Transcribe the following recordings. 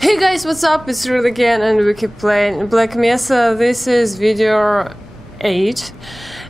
Hey guys, what's up? It's Ril again and we keep playing Black Mesa. This is video 8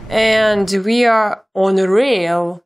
and we are on a rail.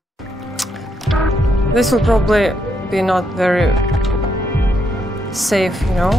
This will probably be not very safe, you know?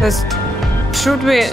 Let's... Should we...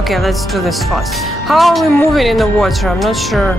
Okay, let's do this fast. How are we moving in the water? I'm not sure.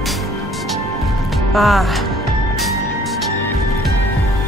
Ah.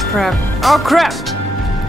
Crap. Oh crap!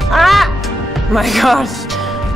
Ah! My god.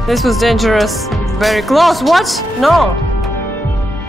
This was dangerous. Very close. What? No.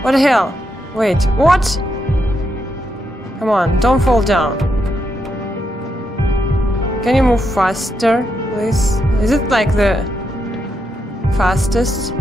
What the hell? Wait. What? Come on. Don't fall down. Can you move faster, please? Is it like the fastest?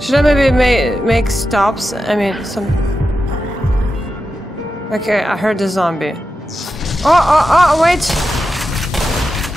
Should I maybe ma make stops? I mean, some... Okay, I heard the zombie. Oh, oh, oh, wait!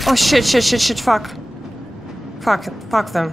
Oh shit, shit, shit, shit, fuck. Fuck, fuck them.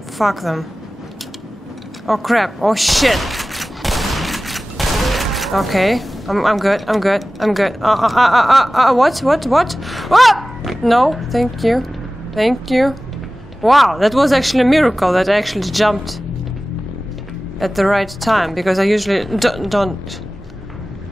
Fuck them. Oh crap, oh shit. Okay, I'm, I'm good, I'm good, I'm good. Uh, uh, uh, uh, uh, uh, what, what, what? Ah! No, thank you. Thank you. Wow, that was actually a miracle that I actually jumped at the right time because I usually don't, don't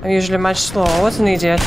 I'm usually much slower. What an idiot.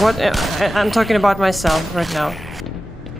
What? I'm talking about myself right now.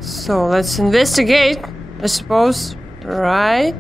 So let's investigate, I suppose. Right?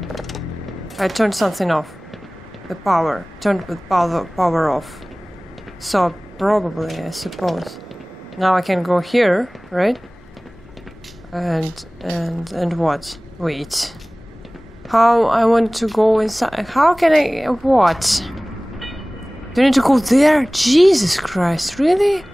I turned something off. The power. Turned the power, power off. So probably, I suppose. Now I can go here, right? And, and, and what? Wait. How I want to go inside. How can I. What? Do I need to go there? Jesus Christ, really?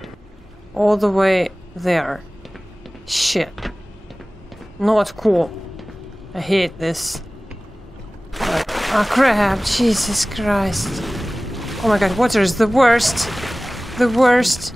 All the way there. Shit. Not cool. I hate this. But, oh crap, Jesus Christ. Oh my god, water is the worst. The worst.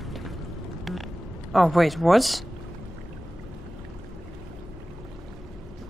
Oh wait, what?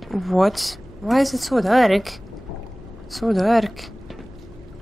What? Why is it so dark? So dark.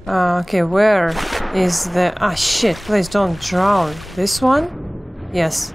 Uh, okay, where is the... Ah, shit, please don't drown. This one? Yes.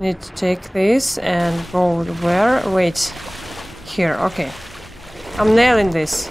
Need to take this and go where? Wait. Here, okay. I'm nailing this.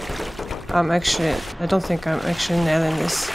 I'm actually... I don't think I'm actually nailing this.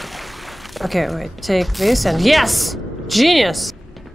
Okay, wait. Take this and... Yes! Genius!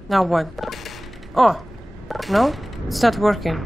Now what? Oh. No? It's not working.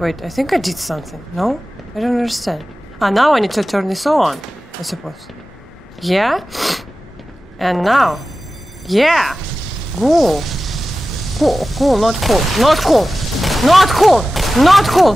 Wait, I think I did something. No? I don't understand. Ah, now I need to turn this on, I suppose. Yeah? And now? Yeah! Cool. Cool, cool, not cool. Not cool! Not cool! Not cool!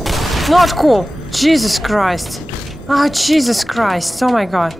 Not cool! Jesus Christ. Ah, oh, Jesus Christ. Oh my god.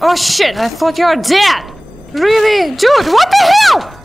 Oh shit, I thought you were dead! Really? Dude, what the hell?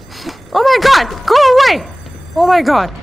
Oh my god, go away! Oh my god.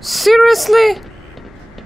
Seriously?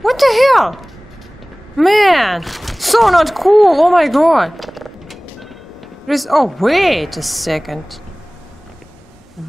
What the hell? Man, so not cool. Oh my god. Oh, wait a second.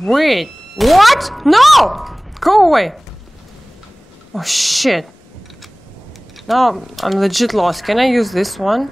Wait. What? No! Go away. Oh shit. Now I'm legit lost. Can I use this one?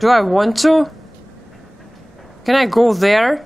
Do I want to? Can I go there?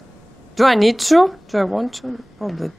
Do I need to? Do I want to? Probably.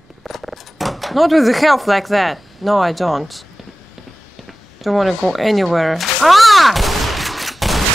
Not with the health like that. No, I don't. Don't want to go anywhere. Ah!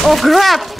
Oh, crap!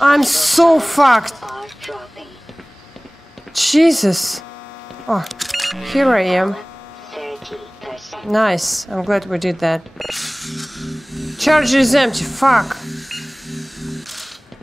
I'm so fucked. Jesus. Oh, here I am. Nice. I'm glad we did that. Charge is empty. Fuck.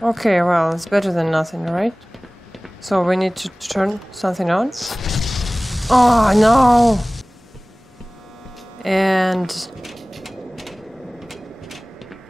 Okay, well, it's better than nothing, right? So we need to turn something on. Oh no! And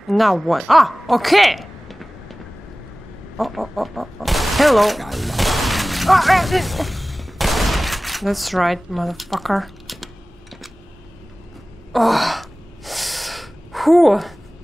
now what? Ah, okay. Oh, oh, oh, oh, oh. Hello. That's right, motherfucker. Oh.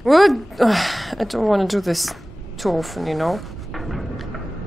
What? I don't want to do this too often, you know.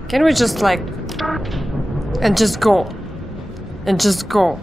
Can we just like and just go. And just go.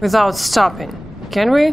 Without stopping. Can we?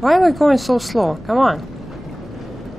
Why are we going so slow? Come on.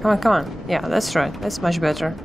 Come on, come on. Yeah, that's right. That's much better.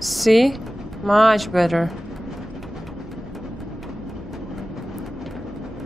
See? Much better.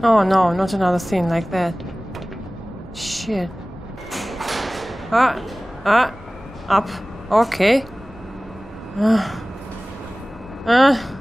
Oh no, not another thing like that. Shit. Ah, ah, up. Okay. Ah. Ah.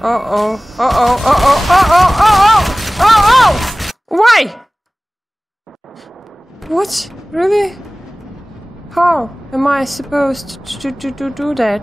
Uh oh. Uh oh. Uh oh. Uh oh. Uh oh. Oh oh. Why? What? Really? How am I supposed to, to, to do that?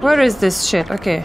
Where is this shit? Okay.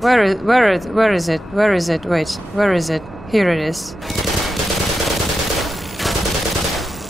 Where is where is where is it? Where is it? Wait, where is it? Here it is.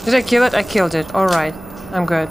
Did I kill it? I killed it. Alright. I'm good.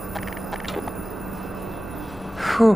Whew.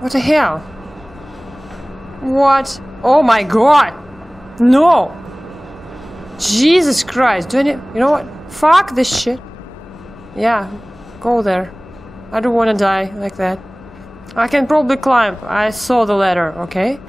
What the hell? What? Oh my god! No! Jesus Christ, do I need, you know what? Fuck this shit. Yeah, go there. I don't want to die like that. I can probably climb. I saw the ladder, okay?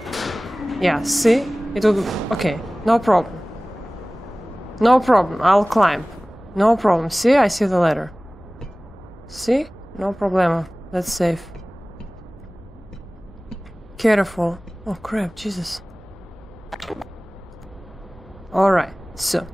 Yeah, see? It will... Okay, no problem. No problem, I'll climb. No problem. See, I see the ladder. See? No problem. That's safe. Careful. Oh crap, Jesus. Alright. So,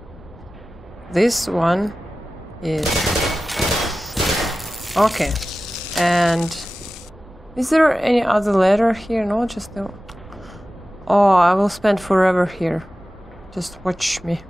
this one is okay. And is there any other letter here? No, just the. Oh, I will spend forever here. Just watch me.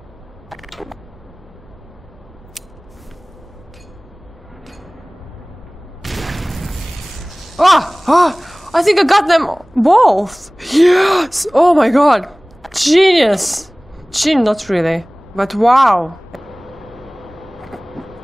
Ah, ah, I think I got them both. Yes. Oh my god. Genius. Chin, not really. But wow!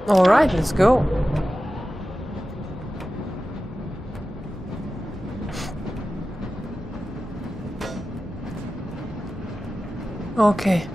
Alright, let's go. Okay.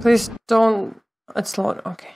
Please don't... It's load. Okay.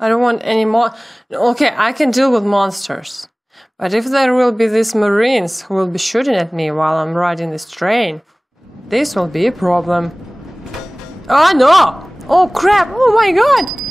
I don't want any more... Okay, I can deal with monsters. But if there will be these marines who will be shooting at me while I'm riding this train, this will be a problem. Oh no! Oh crap! Oh my god!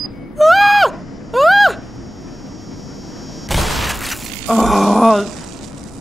Oh!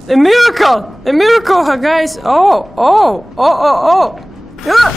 A miracle! A miracle, guys! Oh! Oh! Oh! Oh! Oh!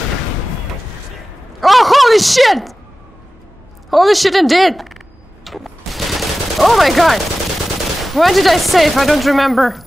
Oh! Holy shit! Holy shit indeed! Oh my god! Where did I save? I don't remember.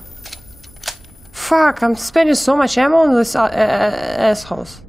Fuck, I'm spending so much ammo on this uh, uh, uh, assholes.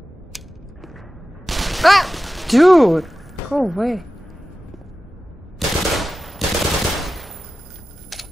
Ah! Dude! Go away.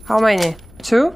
How many? Two?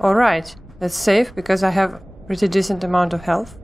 Alright. That's safe because I have pretty decent amount of health.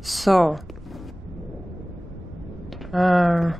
So. Um...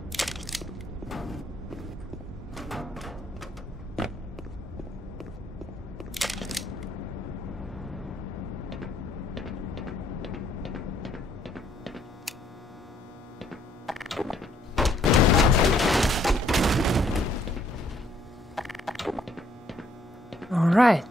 Alright.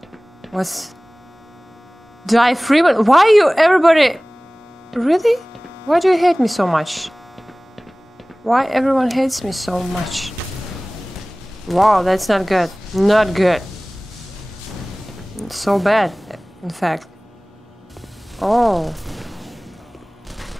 What's... Die Freeman? Why are you everybody... Really? Why do you hate me so much? Why everyone hates me so much? Wow, that's not good. Not good. So bad, in fact. Oh.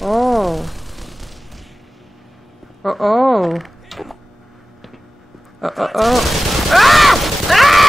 Oh. Uh oh. Uh oh. oh. Ah! Ah!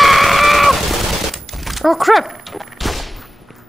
Oh crap!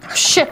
Oh, shit!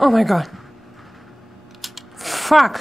Oh my god. Fuck!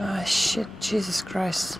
Ah oh, shit, Jesus Christ.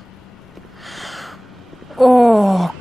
Oh,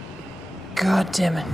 god damn it.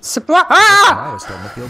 Supply. Ah! I was starting to feel.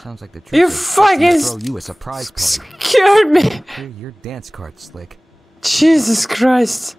Sounds like the truth. You fucking throw you a surprise party. scared me. Your dance card, Slick. Jesus Christ.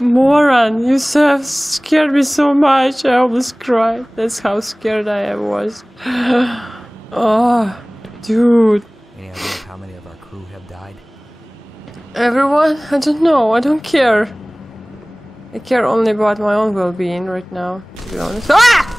Moron, you have scared me so much. I almost cried. That's how scared I was. oh, dude. Any idea how many of our crew have died? Everyone? I don't know. I don't care. I care only about my own well-being right now, to be honest. Ah!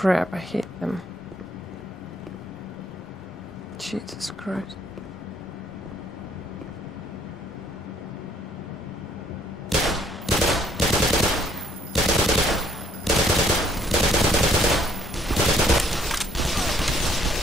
crap, I hate them. Jesus Christ.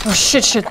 Oh shit, shit.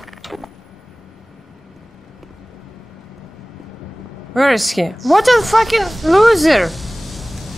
Where is he? What a fucking loser!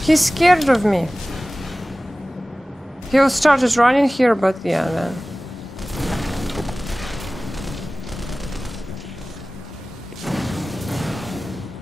He's scared of me. He started running here, but yeah, then.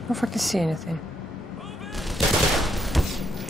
I don't fucking see anything.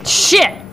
Shit!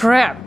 Crap!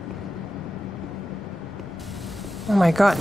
Oh my god.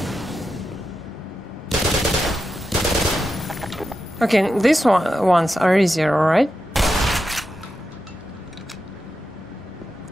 Okay, these one, ones are easier, alright?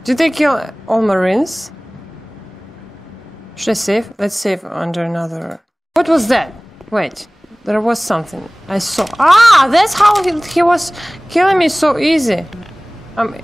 Did they kill all marines? Should I save? Let's save under another... What was that? Wait, there was something. I saw... Ah! That's how he, he was killing me so easy. Um,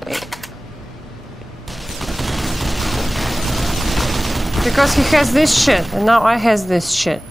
because he has this shit, and now I has this shit.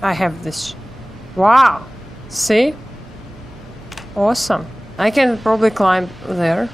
I have this. Wow! See? Awesome. I can probably climb there.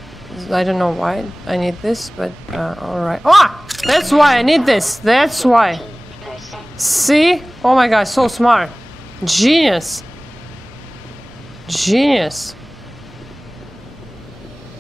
I don't know why I need this, but uh, alright. Ah! That's why I need this! That's why! See? Oh my god, so smart. Genius. Genius.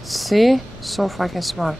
See? So fucking smart.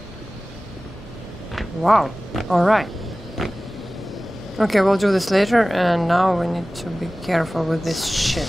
Wow. Alright. Okay, we'll do this later, and now we need to be careful with this shit.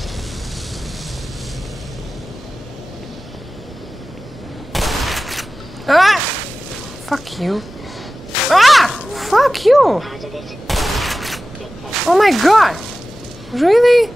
Ah! Fuck you. Ah! Fuck you! Oh my god! Really?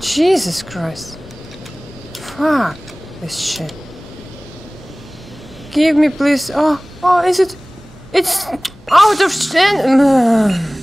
Jesus Christ. Fuck this shit. Give me please. Oh, oh, is it? It's out of stand.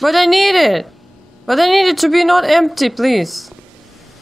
But I need it. But I need it to be not empty, please.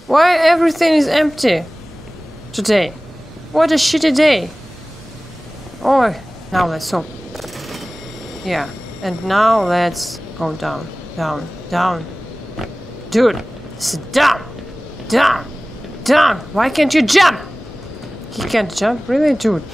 Why everything is empty today? What a shitty day. Oh, now let's hope. Yeah, and now let's go down, down, down. Dude, sit down, down, down. Why can't you jump? He can't jump, really, dude.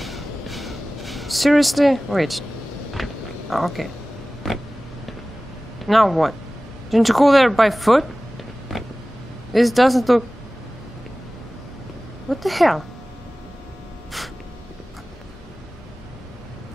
Seriously? Wait. Oh, okay. Now what? Didn't you go there by foot? This doesn't look... What the hell?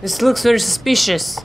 This looks very suspicious.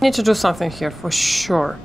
Need to do something here for sure.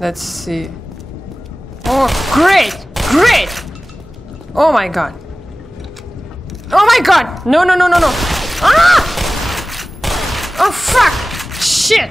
Let's see. Oh, great! Great! Oh my god. Oh my god! No, no, no, no, no! Ah! Oh fuck! Shit!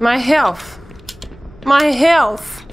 My health. My health.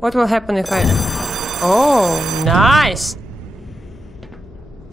What will happen if I... Oh, nice!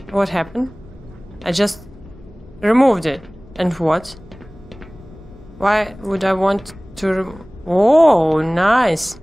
What happened? I just removed it. And what? Why would I want to... Oh, nice.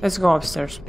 Let's go upstairs.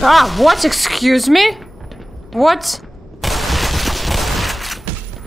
Ah, what? Excuse me? What?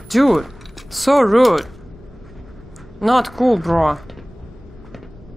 Dude, so rude. Not cool, bro.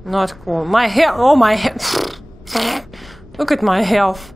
Not cool. My health. Oh, my health. Look at my health.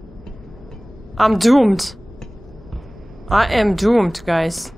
I'm doomed. I am doomed, guys.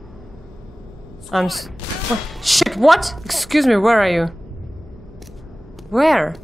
I'm. What? Shit, what? Excuse me, where are you? Where?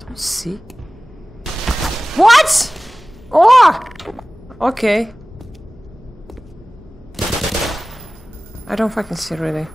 Don't see. What? Oh! Okay. I don't fucking see really.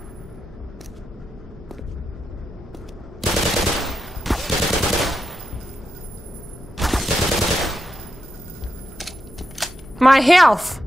My health!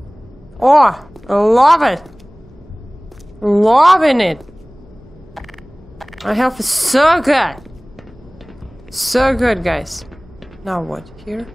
Oh, love it! Loving it! My health is so good! So good, guys. Now what? Here?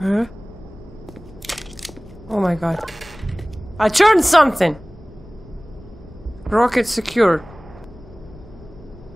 Huh? Oh my god. I turned something! Rocket secure.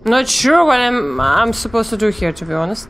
Not sure what I'm I'm supposed to do here to be honest.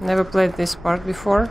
Never played this part before.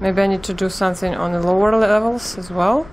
Maybe I need to do something on the lower levels as well.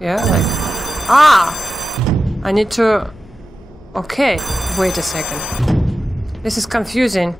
Yeah, like Ah! I need to Okay, wait a second. This is confusing.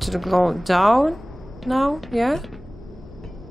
To go down now, yeah?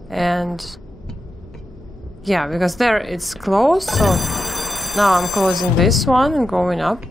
And yeah, because there it's closed, so now I'm closing this one and going up.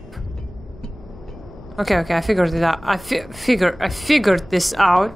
Okay, okay, I figured it out. I fi figure I figured this out.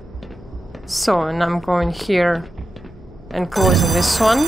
So, and I'm going here and closing this one.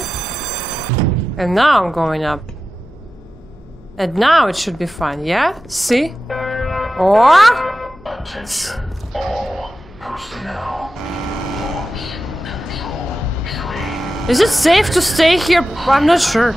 And now I'm going up. And now it should be fine, yeah? See? Or? Attention, Is it safe to stay here? I'm not sure.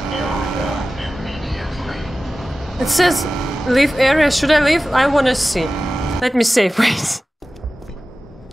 It says leave area. Should I leave? I wanna see. Let me save, wait.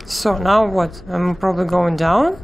So now what? I'm probably going down?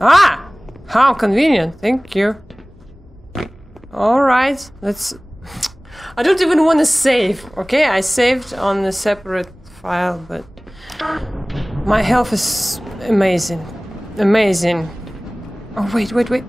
Ah! How convenient. Thank you. Alright, let's... I don't even want to save, okay? I saved on a separate but... My health is amazing. Amazing. Oh, wait, wait, wait.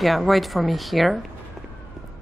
Yeah, wait for me here.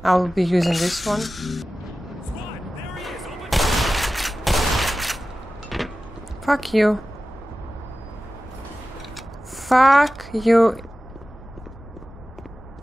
I'll be using this one. Fuck you. Fuck you.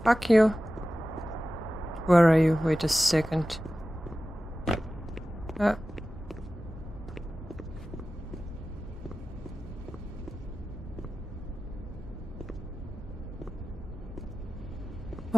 Fuck you. Where are you? Wait a second. Uh.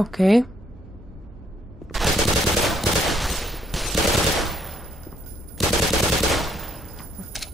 Okay.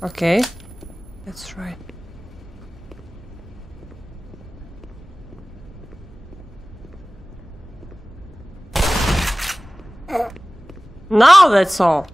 Okay. That's right. Now that's all.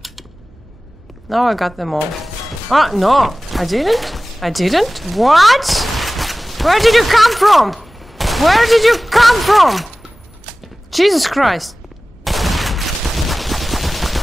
Now I got them all. Ah, no. I didn't? I didn't? What? Where did you come from? Where did you come? Jesus Christ.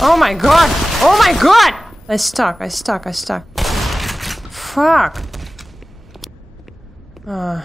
Oh my god. Oh my god. I stuck. I stuck. I stuck. Fuck. Uh.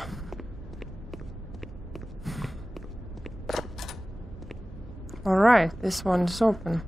Alright, this one is open.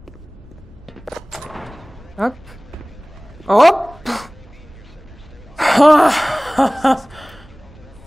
Up. Up!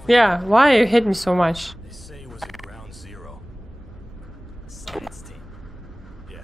yeah, why you hit me so much? They say it was at ground zero. Science team. Yeah.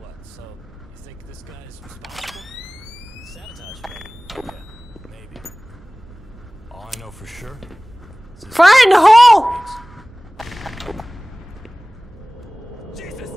What, so you think this guy is responsible? Sabotage, maybe. Yeah, maybe. All I know for sure is this Fire in the hole! Jesus!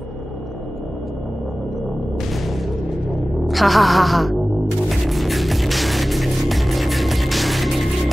Ha ha ha ha.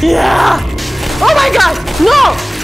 Yeah! Oh my god! No!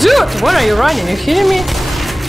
Dude, what are you running? You kidding me?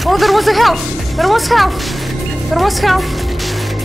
Oh, there was a health! There was health! There was health!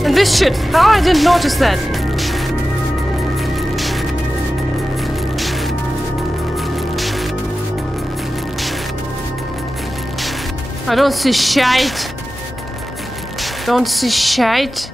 And this shit! How I didn't notice that? I don't see shite. Don't see shite.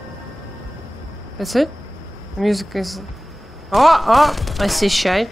That's it? The music is... Oh, oh! I see shite.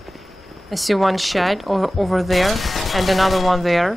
I see one shite over, over there. And another one there.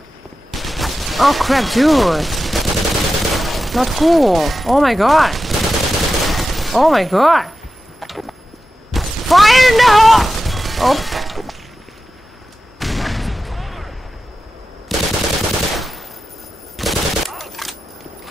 Oh crap, dude! Not cool! Oh my god! Oh my god! Fire in the hole! Oh.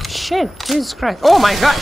Shit, Jesus Christ. Oh my god!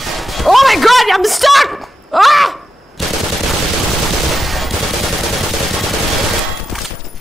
Oh my god, I'm stuck! Ah!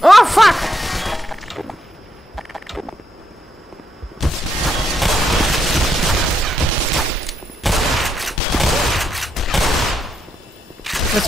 Oh fuck!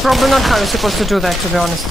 Probably not how you're supposed to do that, to be honest.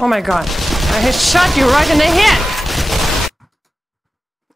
Oh my god. I had shot you right in the head!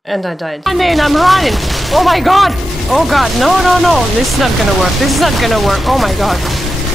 And I died. I mean, I'm running! Oh my god! Oh god, no, no, no. This is not gonna work. This is not gonna work. Oh my god.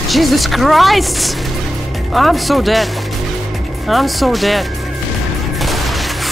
Jesus Christ! I'm so dead. I'm so dead.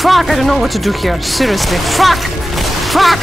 Fuck, I don't know what to do here. Seriously. Fuck! Fuck!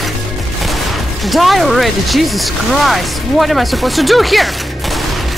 Die already, Jesus Christ. What am I supposed to do here?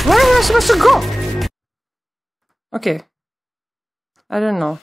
Where am I supposed to go? Okay. I don't know.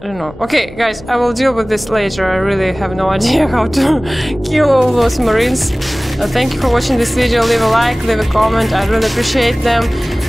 I don't know. Okay, guys, I will deal with this later. I really have no idea how to kill all those marines. Uh, thank you for watching this video. Leave a like, leave a comment. I really appreciate them.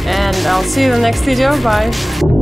And I'll see you in the next video. Bye.